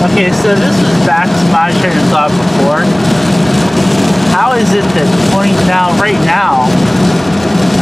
Okay, so this was back to my train of thought before. How is it that 20 now, right now,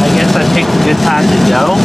I guess I picked a good time to go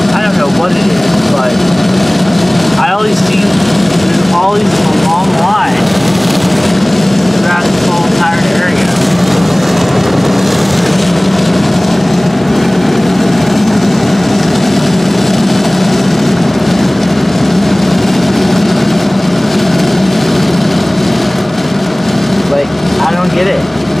I don't get it.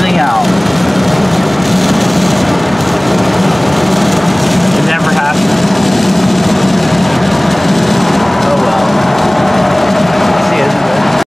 closing out.